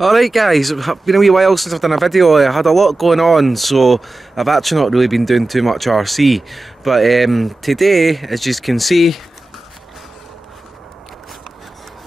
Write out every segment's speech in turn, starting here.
Alright guys, it's been a wee while since I've done a video, I had a lot going on so I've actually not really been doing too much RC but um, today as you can see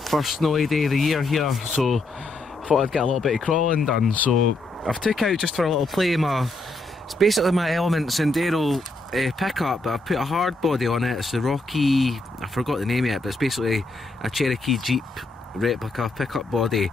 first snowy day of the year here so I thought I'd get a little bit of crawling done. So I've took out just for a little play my it's basically my Element Sendero uh, pickup but I've put a hard body on it. It's the Rockee I forgot the name of it but it's basically a Cherokee Jeep replica pickup body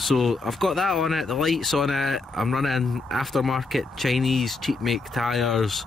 so I've got that on it, the lights on it, I'm running aftermarket Chinese cheap make tyres.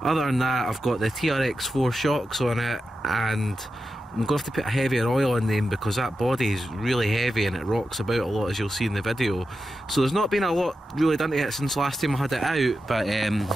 Other than that I've got the TRX4 shocks on it and I'm going to have to put a heavier oil in them because that body is really heavy and it rocks about a lot as you'll see in the video. So there's not been a lot really done to it since last time I had it out but um,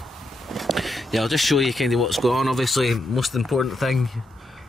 yeah I'll just show you kind of what's going on. Obviously most important thing,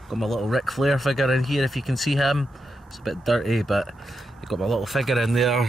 got my little Ric Flair figure in here if you can see him. It's a bit dirty but you've Got my little figure in there.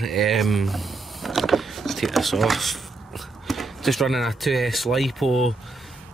Um, take this off. Just running a 2S LiPo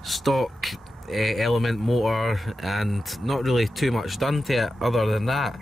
stock uh, element motor and not really too much done to it other than that.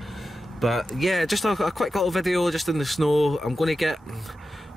But yeah, just a, a quick little video just in the snow. I'm going to get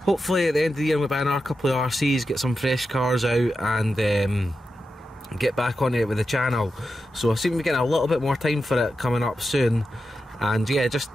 hopefully at the end of the year we'll buy another couple of RCs, get some fresh cars out and um, get back on it with the channel. So I seem to be getting a little bit more time for it coming up soon. And yeah, just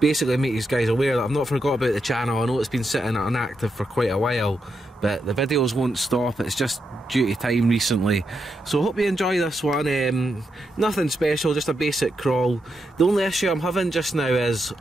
basically make these guys aware that I've not forgot about the channel. I know it's been sitting inactive for quite a while, but the videos won't stop. It's just due to time recently. So I hope you enjoy this one. Um, nothing special, just a basic crawl. The only issue I'm having just now is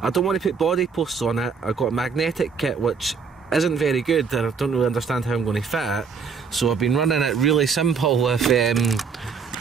I don't want to put body posts on it. I've got a magnetic kit which isn't very good and I don't really understand how I'm going to fit it. So I've been running it really simple with um,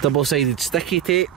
double-sided sticky tape.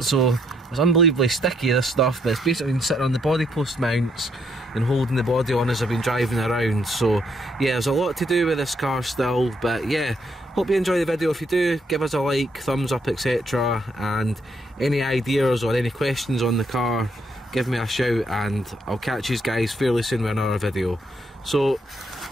So it's unbelievably sticky this stuff, but it's basically been sitting on the body post mounts and holding the body on as I've been driving around. So yeah, there's a lot to do with this car still, but yeah, hope you enjoy the video. If you do, give us a like, thumbs up, etc. And any ideas or any questions on the car, give me a shout and I'll catch you guys fairly soon with another video. So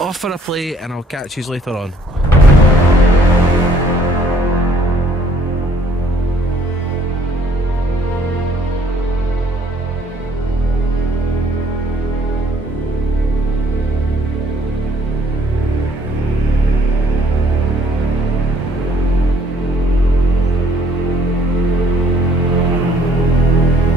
off for a play and I'll catch you later on.